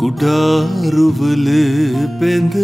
කුඩාරුවල බැඳ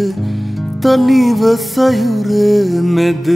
තනිව සයුර මැද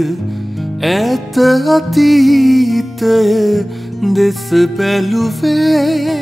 ඇත අතීතය දෙස පැලුවේ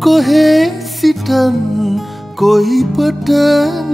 කොහේ සිටන් කොයිපට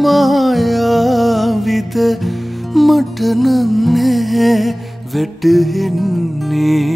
මායාවිද මටනන්නේ වැටහෙන්නේ.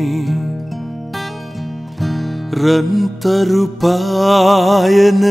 රන්තරු පායන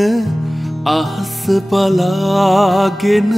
අහස පලාගෙන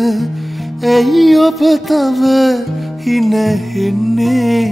ඇයි ඔබ තව හිනහෙන්නේ.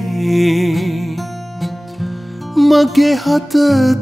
මගේ හත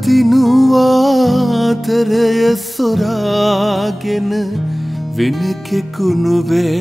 තිනුවාතරය සොරාගෙන වෙන කෙකුණුවේ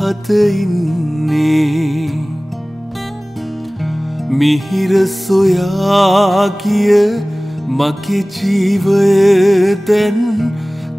හත ඉන්නේ. මිහිර සොයාගිය මගේ ජීවය දැන්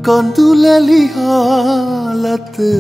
කඳුලැලිහාලත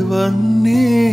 වන්නේ.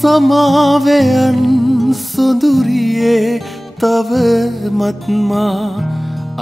සමාවයන් සොඳුරියේ තව මත්මා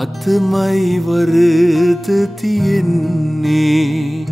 අතමයිවරද තියෙන්නේ.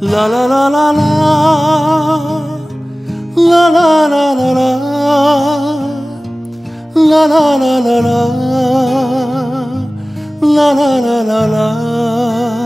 ලලලලලා ලලලලලා La la la la la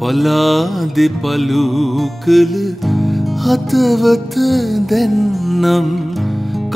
පලාදෙ පලු කළ හතවත දැන්නම්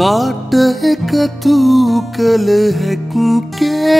කාට එකතු කළ හැක්කේ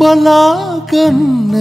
බලාගන්න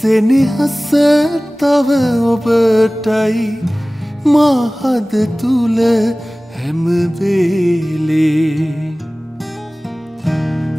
සෙනෙහස තව ඔබටයි මහද තුල හැමවේලේ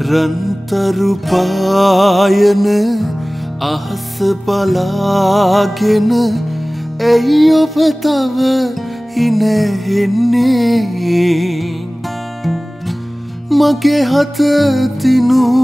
රන්තරු පායන අහස බලාගෙන ඇයි ඔබ තව හිනහෙන්නේ. මගේ හත තිනුවාතරය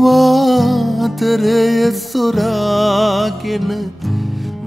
සොරාගෙන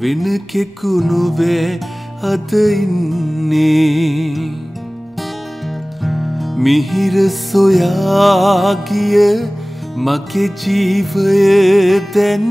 වෙන කෙකුණුවේ අද ඉන්නේ. මිහිර සොයාගිය මගේ ජීවය දැන්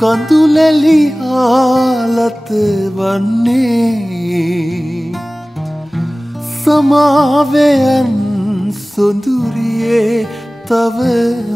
කඳුලැලි හාලත වන්නේ. සමාවයන් සොඳුරියේ තව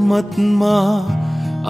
මත්මා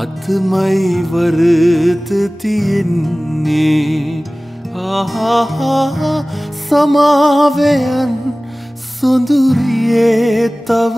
අතමයිවරත තියෙන්නේ. ආහා සමාවයන් සොඳුරියේ තව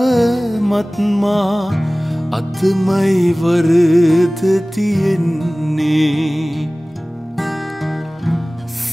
මත්මා අතමයිවරද තියෙන්නේ.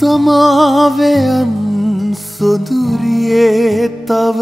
සමාවයන් සොඳුරියේ තව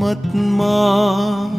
මත්මා.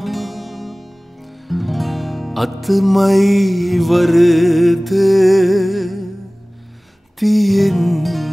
අතමයිවරද තියෙන්නේ.